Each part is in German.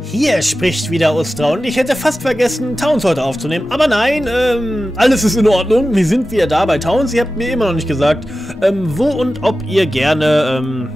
Hier spricht wieder Ustra und ich hätte fast vergessen, Towns heute aufzunehmen. Aber nein, ähm, alles ist in Ordnung. Wir sind wieder da bei Towns. Ihr habt mir immer noch nicht gesagt, ähm, wo und ob ihr gerne, ähm,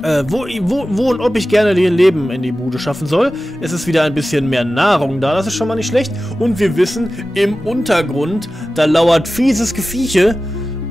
äh, wo, wo, wo und ob ich gerne den Leben in die Bude schaffen soll. Es ist wieder ein bisschen mehr Nahrung da, das ist schon mal nicht schlecht. Und wir wissen, im Untergrund, da lauert fieses Gefieche.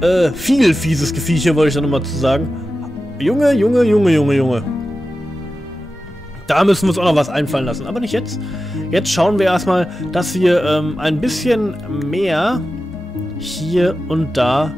Äh, viel fieses Gefieche, wollte ich da nochmal zu sagen. Junge, Junge, Junge, Junge, Junge. Da müssen wir uns auch noch was einfallen lassen. Aber nicht jetzt. Jetzt schauen wir erstmal, dass wir ähm, ein bisschen mehr hier und da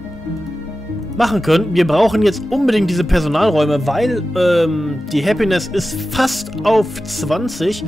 machen können. Wir brauchen jetzt unbedingt diese Personalräume, weil ähm, die Happiness ist fast auf 20.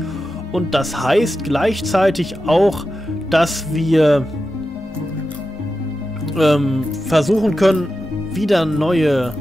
Und das heißt gleichzeitig auch, dass wir ähm, versuchen können, wieder neue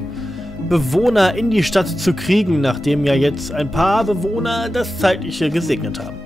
Bewohner in die Stadt zu kriegen, nachdem ja jetzt ein paar Bewohner das Zeitliche gesegnet haben.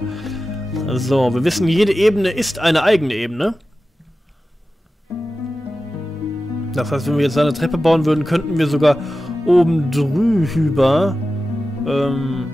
So, wir wissen, jede Ebene ist eine eigene Ebene. Das heißt, wenn wir jetzt eine Treppe bauen würden, könnten wir sogar oben drüber... Ähm...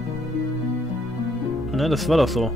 Ne, das war doch so.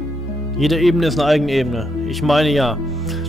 Jede Ebene ist eine eigene Ebene. Ich meine ja.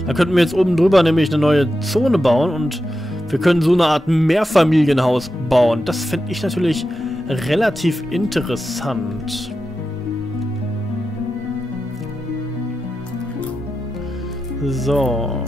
Dann könnten wir jetzt oben drüber nämlich eine neue Zone bauen und wir können so eine Art Mehrfamilienhaus bauen. Das fände ich natürlich relativ interessant. So.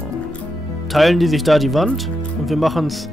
Teilen die sich da die Wand und wir machen es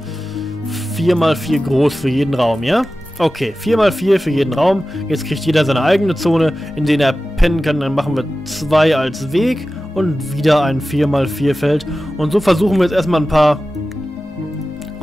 4x4 groß für jeden Raum, ja? Okay, 4x4 für jeden Raum. Jetzt kriegt jeder seine eigene Zone, in der er pennen kann. Dann machen wir zwei als Weg und wieder ein 4x4 Feld. Und so versuchen wir jetzt erstmal ein paar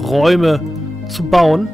Räume zu bauen.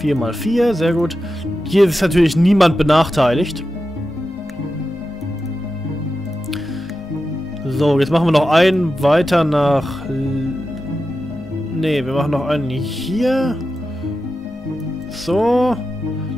4x4, sehr gut. Hier ist natürlich niemand benachteiligt. So, jetzt machen wir noch einen weiter nach... Ne, wir machen noch einen hier. So.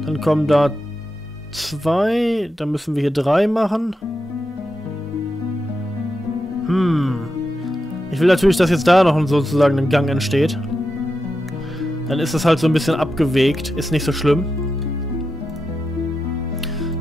Dann kommen da zwei. Dann müssen wir hier drei machen. Hm. Ich will natürlich, dass jetzt da noch sozusagen ein Gang entsteht. Dann ist es halt so ein bisschen abgewegt. Ist nicht so schlimm.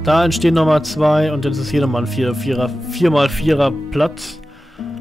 Da entstehen nochmal zwei und jetzt ist hier nochmal ein 4 Vierer, 4x4er Platz.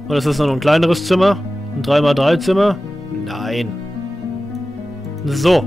Und das ist noch ein kleineres Zimmer. Ein 3x3 Zimmer. Nein. So.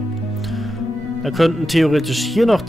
Da könnten theoretisch hier noch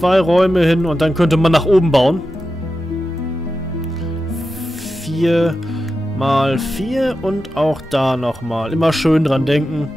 zwei Räume hin und dann könnte man nach oben bauen. Vier mal 4 und auch da nochmal. Immer schön dran denken.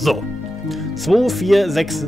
So. 2, 4, 6...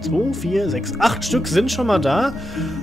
2, 4, 6, 8 Stück sind schon mal da.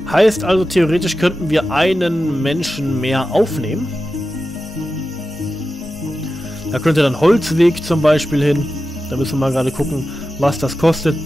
Heißt also, theoretisch könnten wir einen Menschen mehr aufnehmen. Da könnte dann Holzweg zum Beispiel hin. Da müssen wir mal gerade gucken, was das kostet.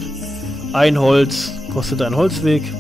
Ein Holz kostet ein Holzweg.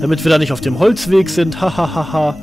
Damit wir da nicht auf dem Holzweg sind. Hahaha.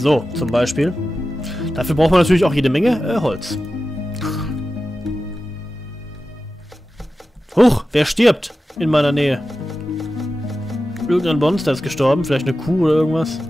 So, zum Beispiel. Dafür braucht man natürlich auch jede Menge äh, Holz. Huch, wer stirbt in meiner Nähe? Irgendein Monster ist gestorben, vielleicht eine Kuh oder irgendwas.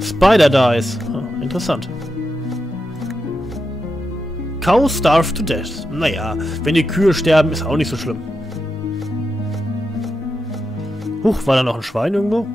Spider dies. Oh, interessant. Cow starved to death. Naja, wenn die Kühe sterben, ist auch nicht so schlimm. Huch, war da noch ein Schwein irgendwo?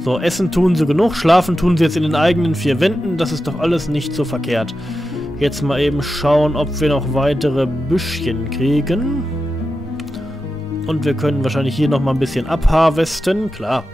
So, essen tun sie genug, schlafen tun sie jetzt in den eigenen vier Wänden. Das ist doch alles nicht so verkehrt. Jetzt mal eben schauen, ob wir noch weitere Büschchen kriegen. Und wir können wahrscheinlich hier noch mal ein bisschen abharvesten. Klar.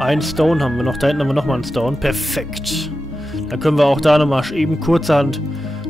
Ein Stone haben wir noch. Da hinten haben wir nochmal einen Stone. Perfekt. Dann können wir auch da nochmal eben kurzerhand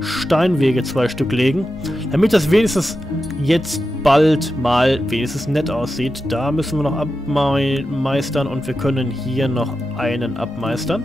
Steinwege zwei Stück legen. Damit das wenigstens jetzt bald mal wenigstens nett aussieht. Da müssen wir noch abmeistern und wir können hier noch einen abmeistern.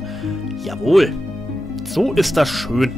Jawohl. So ist das schön.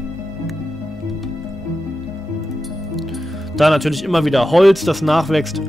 Da natürlich immer wieder Holz, das nachwächst.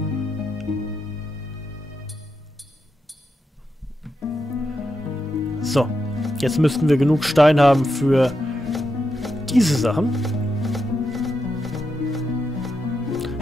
So. Jetzt müssten wir genug Stein haben für diese Sachen.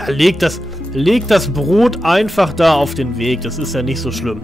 Leg das, leg das Brot einfach da auf den Weg. Das ist ja nicht so schlimm.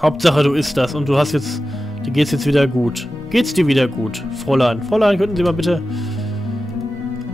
Hauptsache du isst das und du hast jetzt... Dir geht's jetzt wieder gut. Geht's dir wieder gut, Fräulein? Fräulein, könnten Sie mal bitte...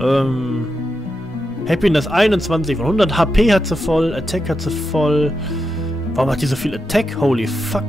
Ähm... Happiness 21 von 100. HP hat sie voll. Attack hat sie voll. Warum hat die so viel Attack? Holy fuck.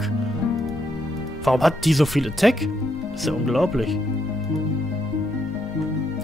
Warum hat die so viel Attack? Das ist ja unglaublich.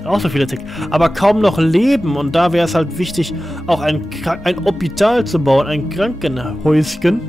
Auch so viel Attack. Aber kaum noch Leben. Und da wäre es halt wichtig, auch ein, ein Hospital zu bauen. Ein Krankenhäuschen.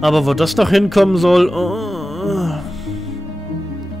Aber wo das noch hinkommen soll... Oh,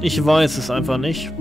ich weiß es einfach nicht.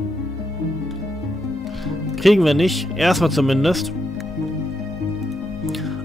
Kriegen wir nicht. Erstmal zumindest.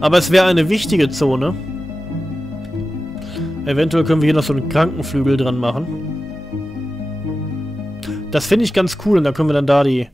Aber es wäre eine wichtige Zone. Eventuell können wir hier noch so einen Krankenflügel dran machen. Das finde ich ganz cool und dann können wir dann da die,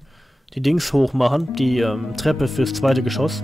die Dings hochmachen. Die ähm, Treppe fürs zweite Geschoss.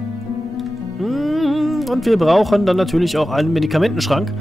Mm, und wir brauchen dann natürlich auch einen Medikamentenschrank.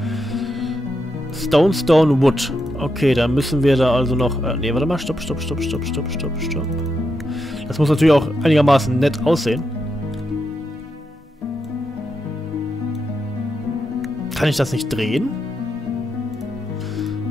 Stone, Stone, Wood. Okay, dann müssen wir da also noch... Äh, ne, warte mal. Stopp, stopp, stopp, stopp, stopp, stopp, stopp. Das muss natürlich auch einigermaßen nett aussehen. Kann ich das nicht drehen?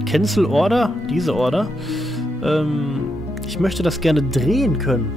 Cancel Order? Diese Order? Ähm, ich möchte das gerne drehen können.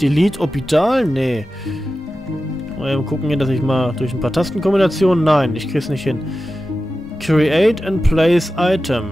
Delete Orbital? Nee. Mal gucken dass ich mal durch ein paar Tastenkombinationen... Nein, ich krieg's nicht hin. Create and Place Item.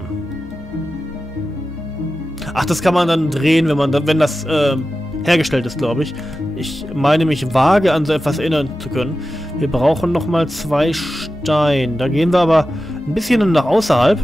Ach, das kann man dann drehen, wenn man wenn das äh, hergestellt ist, glaube ich. Ich meine mich vage an so etwas erinnern zu können. Wir brauchen nochmal zwei Steine. Da gehen wir aber ein bisschen nach außerhalb.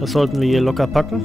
Das sollten wir hier locker packen.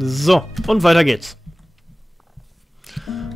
So, und weiter geht's.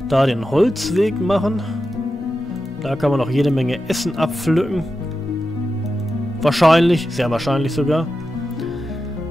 Da den Holzweg machen. Da kann man auch jede Menge Essen abpflücken. Wahrscheinlich, sehr wahrscheinlich sogar.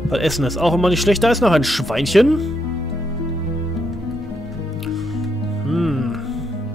Weil Essen ist auch immer nicht schlecht. Da ist noch ein Schweinchen. Hm.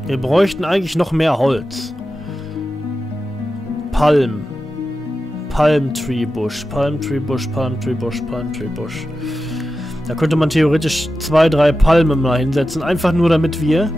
Wir bräuchten eigentlich noch mehr Holz. Palm. Palm Tree Bush. Palm Tree Bush, Palm Tree Bush, Palm Tree Bush. Da könnte man theoretisch zwei, drei Palmen mal hinsetzen. Einfach nur damit wir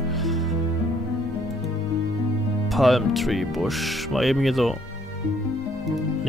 Palm Tree Bush. Mal eben hier so.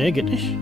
Ne, geht nicht.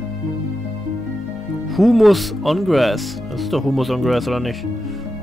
Humus on Grass. Das ist doch Humus on Grass, oder nicht?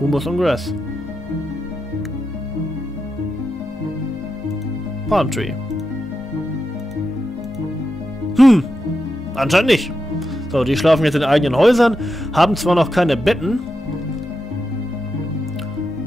Humus on Grass. Palm Tree. Hm. Anscheinend nicht. So, die schlafen jetzt in eigenen Häusern, haben zwar noch keine Betten,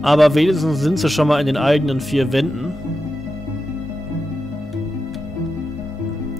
aber wenigstens sind sie schon mal in den eigenen vier Wänden.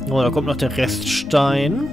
Oh, da kommt noch der Reststein.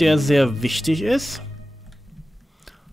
Der sehr wichtig ist.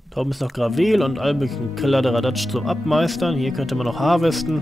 Da oben ist noch Gravel und all möglichen Kladderadatsch zum Abmeistern. Hier könnte man noch harvesten.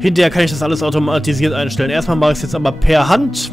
Hinterher kann ich das alles automatisiert einstellen. Erstmal mache ich es jetzt aber per Hand.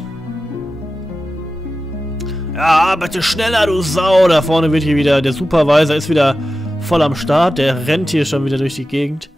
Ja, bitte schneller, du Sau. Da vorne wird hier wieder, der Supervisor ist wieder voll am Start. Der rennt hier schon wieder durch die Gegend.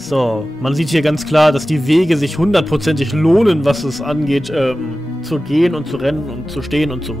So, man sieht hier ganz klar, dass die Wege sich hundertprozentig lohnen, was es angeht, ähm, zu gehen und zu rennen und zu stehen und zu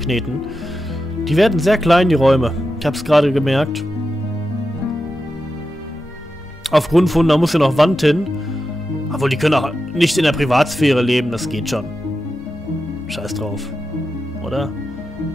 kneten. Die werden sehr klein, die Räume. Ich habe es gerade gemerkt. Aufgrund von, da muss ja noch Wand hin. Obwohl, die können auch nicht in der Privatsphäre leben, das geht schon. Scheiß drauf. Oder?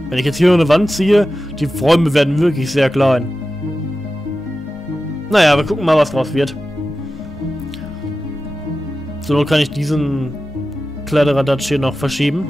Wenn ich jetzt hier eine Wand ziehe, die Räume werden wirklich sehr klein. Naja, wir gucken mal, was draus wird. So kann ich diesen Kleideradatsch hier noch verschieben.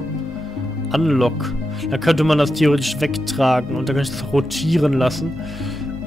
Unlock. Da könnte man das theoretisch wegtragen und dann kann ich das rotieren lassen.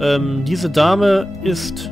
Ähm, diese Dame ist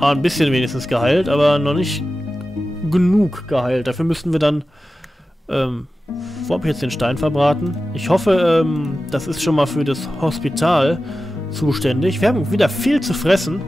ah, ein bisschen wenigstens geheilt, aber noch nicht genug geheilt. Dafür müssten wir dann ähm, wo habe ich jetzt den Stein verbraten? Ich hoffe, ähm, das ist schon mal für das Hospital zuständig. Wir haben wieder viel zu fressen.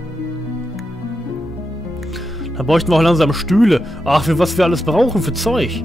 Da bräuchten wir auch langsam Stühle. Ach, für was wir alles brauchen, für Zeug.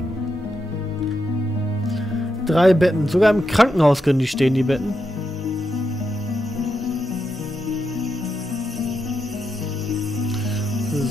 Drei Betten. Sogar im Krankenhaus können die stehen, die Betten.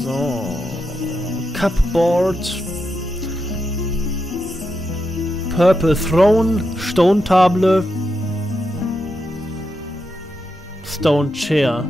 So. Cupboard. Purple Throne, Stone Table, Stone Chair,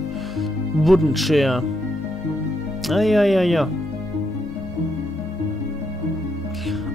Wooden Chair. Ah, ja, ja, ja.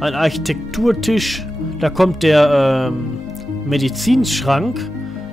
Ein Architekturtisch. Da kommt der ähm, Medizinschrank.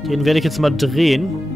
Den werde ich jetzt mal drehen.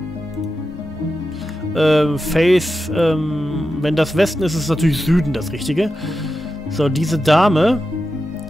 Ähm, Faith, ähm, wenn das Westen ist, ist es natürlich Süden das Richtige. So, diese Dame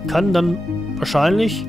kann dann wahrscheinlich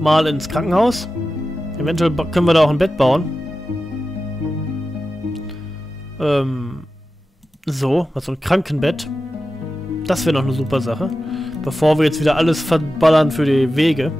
mal ins Krankenhaus. Eventuell können wir da auch ein Bett bauen. Ähm, so, was so ein Krankenbett. Das wäre noch eine super Sache. Bevor wir jetzt wieder alles verballern für die Wege.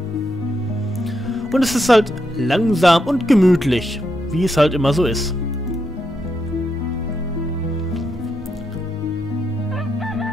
Und es ist halt langsam und gemütlich, wie es halt immer so ist.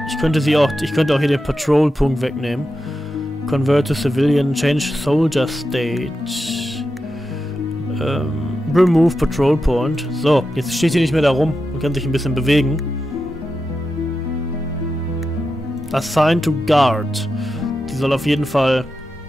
Ich könnte sie auch, ich könnte auch hier den Patrol-Punkt wegnehmen. Convert to Civilian, Change Soldier State. Ähm, remove Patrol Point. So, jetzt steht sie nicht mehr da rum und kann sich ein bisschen bewegen. Assign to Guard. Die soll auf jeden Fall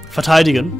verteidigen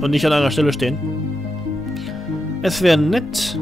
und nicht an einer Stelle stehen. Es wäre nett,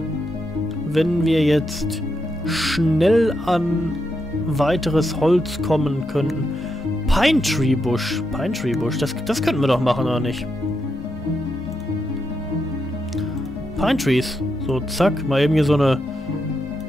wenn wir jetzt schnell an weiteres Holz kommen könnten. Pine Tree Bush. Pine Tree Bush, das, das könnten wir doch machen, oder nicht? Pine Trees. So, zack, mal eben hier so eine...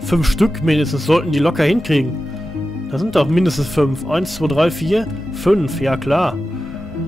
Fünf Stück mindestens sollten die locker hinkriegen. Da sind doch mindestens fünf. Eins, zwei, drei, vier, fünf. Ja, klar.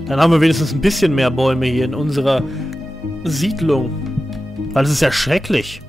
Dann haben wir wenigstens ein bisschen mehr Bäume hier in unserer Siedlung. Weil es ist ja schrecklich.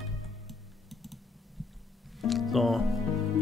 So.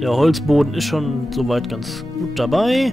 Der Holzboden ist schon soweit ganz gut dabei.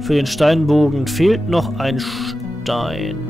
Für den Steinbogen fehlt noch ein Stein.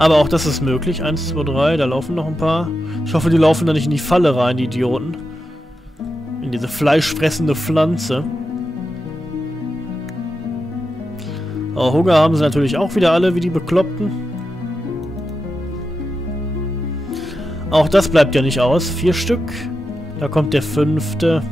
Aber auch das ist möglich. Eins, zwei, drei, da laufen noch ein paar. Ich hoffe, die laufen da nicht in die Falle rein, die Idioten. In diese fleischfressende Pflanze. Aber Hunger haben sie natürlich auch wieder alle, wie die Bekloppten. Auch das bleibt ja nicht aus. Vier Stück. Da kommt der fünfte.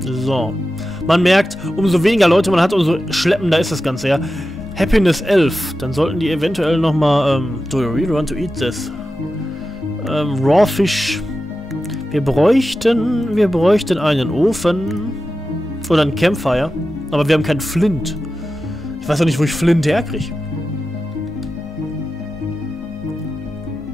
So. Man merkt, umso weniger Leute man hat, umso schleppender ist das Ganze, ja. Happiness 11. Dann sollten die eventuell nochmal, ähm, do you really want to eat this? Ähm, Raw Fish. Wir bräuchten, wir bräuchten einen Ofen. Oder ein Campfire. Aber wir haben keinen Flint. Ich weiß auch nicht, wo ich Flint herkriege.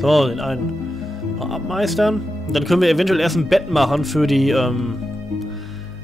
So, den einen mal abmeistern. Und dann können wir eventuell erst ein Bett machen für die, ähm,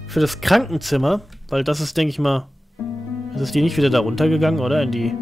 für das Krankenzimmer. Weil das ist, denke ich mal... Ist die nicht wieder da runtergegangen, oder? In die...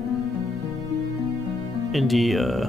In die, äh...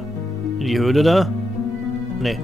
In die Höhle da? Nee.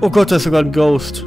Oh Gott, da ist sogar ein Ghost.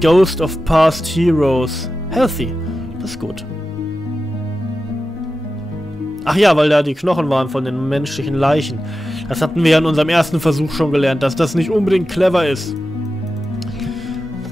Ghost of Past Heroes. Healthy. Das ist gut. Ach ja, weil da die Knochen waren von den menschlichen Leichen. Das hatten wir ja in unserem ersten Versuch schon gelernt, dass das nicht unbedingt clever ist.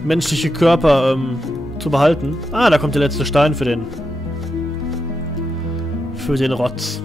Menschliche Körper ähm, zu behalten. Ah, da kommt der letzte Stein für den... Für den Rotz.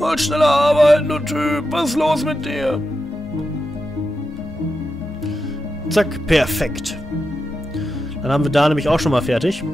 Halt schneller arbeiten, du Typ. Was ist los mit dir? Zack, perfekt. Dann haben wir da nämlich auch schon mal fertig.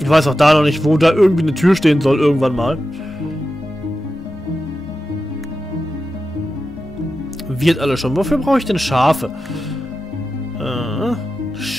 Ich weiß auch da noch nicht, wo da irgendwie eine Tür stehen soll, irgendwann mal. Wird alles schon. Wofür brauche ich denn Schafe?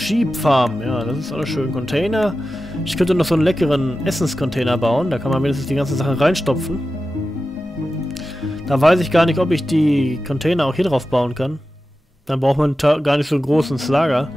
Äh, Sheep Farm. Ja, das ist alles schön. Container. Ich könnte noch so einen leckeren Essenscontainer bauen. Da kann man mindestens die ganzen Sachen reinstopfen. Da weiß ich gar nicht, ob ich die Container auch hier drauf bauen kann. Dann braucht man gar nicht so einen großen Lager.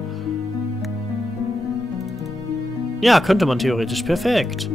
Ja, könnte man theoretisch. Perfekt.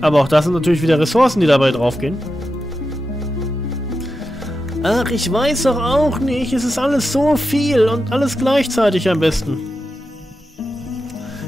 Aber auch das sind natürlich wieder Ressourcen, die dabei draufgehen. Ach, ich weiß doch auch nicht. Es ist alles so viel und alles gleichzeitig am besten.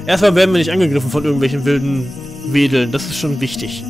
Erstmal werden wir nicht angegriffen von irgendwelchen wilden Wedeln. Das ist schon wichtig.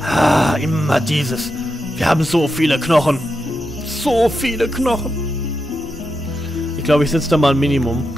Ah, immer dieses. Wir haben so viele Knochen. So viele Knochen glaube, ich setze da mal ein Minimum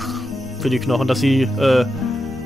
für die Knochen, dass sie äh,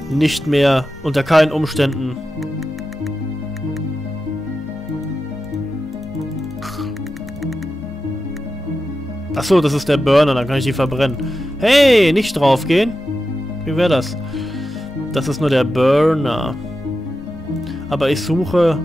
nicht mehr unter keinen Umständen Achso, das ist der Burner, dann kann ich die verbrennen. Hey, nicht draufgehen. Wie wäre das? Das ist nur der Burner. Aber ich suche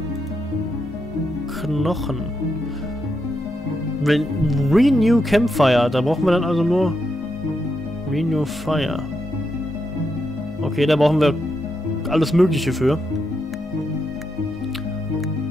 Knochen. Re Renew Campfire. Da brauchen wir dann also nur Renew Fire. Okay, da brauchen wir alles Mögliche für.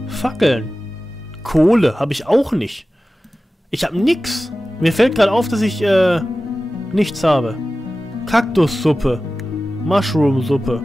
Fackeln. Kohle habe ich auch nicht. Ich habe nix. Mir fällt gerade auf, dass ich äh, nichts habe. Kaktussuppe. Mushroom-Suppe.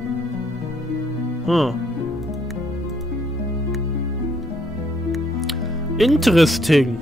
Hm. Interesting.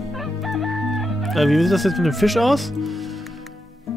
Äh, wie sieht das jetzt mit dem Fisch aus?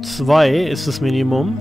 Zwei ist das Minimum.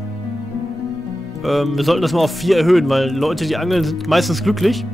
Ähm, wir sollten das mal auf vier erhöhen, weil Leute, die angeln, sind meistens glücklich.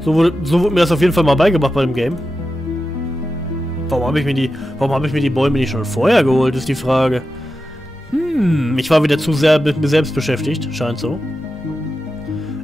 So wurde, so wurde mir das auf jeden Fall mal beigebracht bei dem Game. Warum habe ich mir die, warum habe ich mir die Bäume nicht schon vorher geholt, ist die Frage. Hm, ich war wieder zu sehr mit mir selbst beschäftigt, scheint so.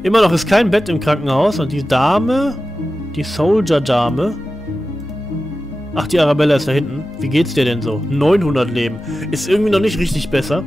Immer noch ist kein Bett im Krankenhaus und die Dame, die Soldier-Dame. Ach, die Arabella ist da hinten. Wie geht's dir denn so? 900 Leben. Ist irgendwie noch nicht richtig besser.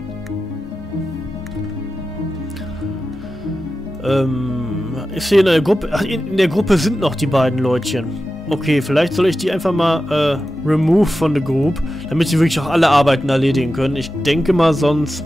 Ähm, ist hier in der Gruppe... Ach, in der Gruppe sind noch die beiden Leutchen. Okay, vielleicht soll ich die einfach mal äh, remove von der Group, damit sie wirklich auch alle Arbeiten erledigen können. Ich denke mal, sonst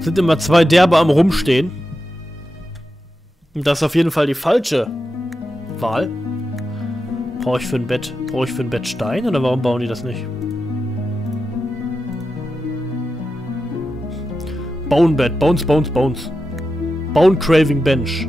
sind immer zwei Derbe am Rumstehen. Und das ist auf jeden Fall die falsche Wahl. Brauche ich für ein Bett, brauche ich für ein Bett Stein oder warum bauen die das nicht? Bone Bed, Bones, Bones, Bones. Bone Craving Bench.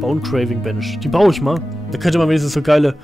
Bone Craving Bench. Die baue ich mal. Da könnte man wenigstens so geile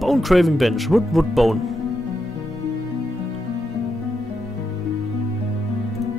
Bone Craving Bench. Wood, Wood, Bone.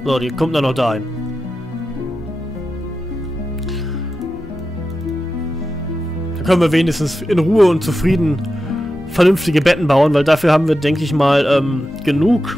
So, die kommt dann noch da ein. Da können wir wenigstens in Ruhe und zufrieden vernünftige Betten bauen, weil dafür haben wir, denke ich mal, ähm, genug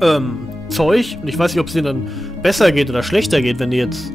ähm, Zeug. Und ich weiß nicht, ob es denen dann besser geht oder schlechter geht, wenn die jetzt...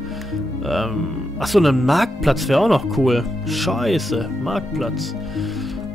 Ähm, achso, ein Marktplatz wäre auch noch cool. Scheiße, Marktplatz.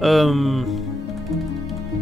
Ähm...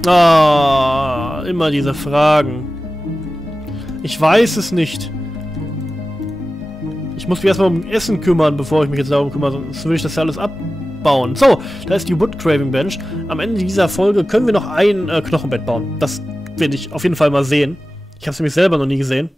Ah, immer diese Fragen. Ich weiß es nicht. Ich muss mich erstmal um Essen kümmern, bevor ich mich jetzt darum kümmere, sonst würde ich das ja alles abbauen. So, da ist die Wood Craving Bench. Am Ende dieser Folge können wir noch ein äh, Knochenbett bauen. Das werde ich auf jeden Fall mal sehen. Ich habe es nämlich selber noch nie gesehen.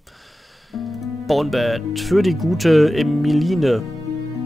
Bonebed. Für die gute Emiline.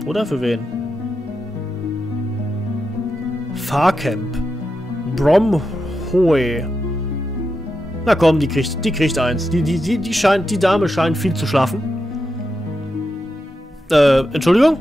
Oder für wen? Fahrcamp. Bromhoe. Na komm, die kriegt, die kriegt eins. Die, die, die, die, scheint, die Dame scheint viel zu schlafen. Äh, Entschuldigung?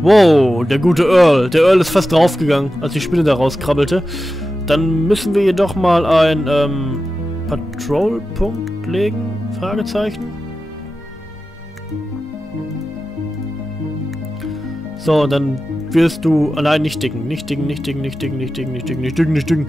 Wow, der gute Earl. Der Earl ist fast draufgegangen, als die Spinne da rauskrabbelte. Dann müssen wir jedoch mal ein ähm, Patrolpunkt legen? Fragezeichen. So, dann wirst du... Nein, nicht dicken. Nicht dicken, nicht dicken, nicht dicken, nicht dicken, nicht dicken, nicht dicken, nicht dicken.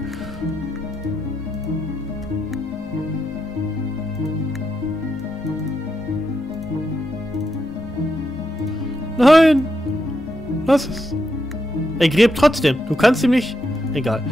Nein! Lass es. Er gräbt trotzdem. Du kannst ihm nicht... Egal.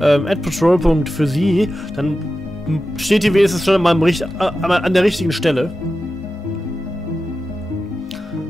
Ähm, Add Patrolpunkt für sie. Dann steht hier wenigstens schon mal äh, an der richtigen Stelle.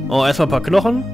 Oh, erstmal ein paar Knochen.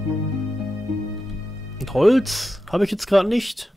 Und Holz habe ich jetzt gerade nicht.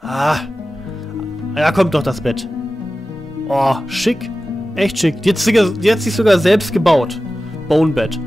Ah. Ja, kommt doch das Bett. Oh, schick. Echt schick. Die hat, die sich sogar selbst gebaut. Bonebed.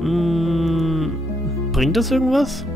Hm, bringt das irgendwas?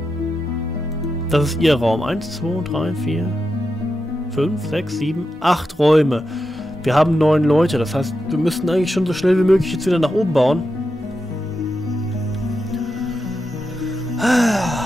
Das ist ihr Raum. 1, 2, 3, 4, 5, 6, 7, 8 Räume. Wir haben neun Leute. Das heißt, wir müssten eigentlich schon so schnell wie möglich jetzt wieder nach oben bauen.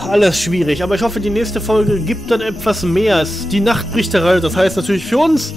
Alles schwierig, aber ich hoffe, die nächste Folge gibt dann etwas mehr. Die Nacht bricht herein, das heißt natürlich für uns,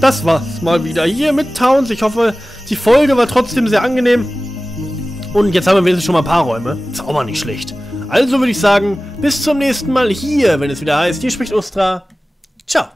das war's mal wieder hier mit Towns. Ich hoffe, die Folge war trotzdem sehr angenehm. Und jetzt haben wir wenigstens schon mal ein paar Räume. Ist auch mal nicht schlecht. Also würde ich sagen, bis zum nächsten Mal hier, wenn es wieder heißt, hier spricht Ustra. Ciao.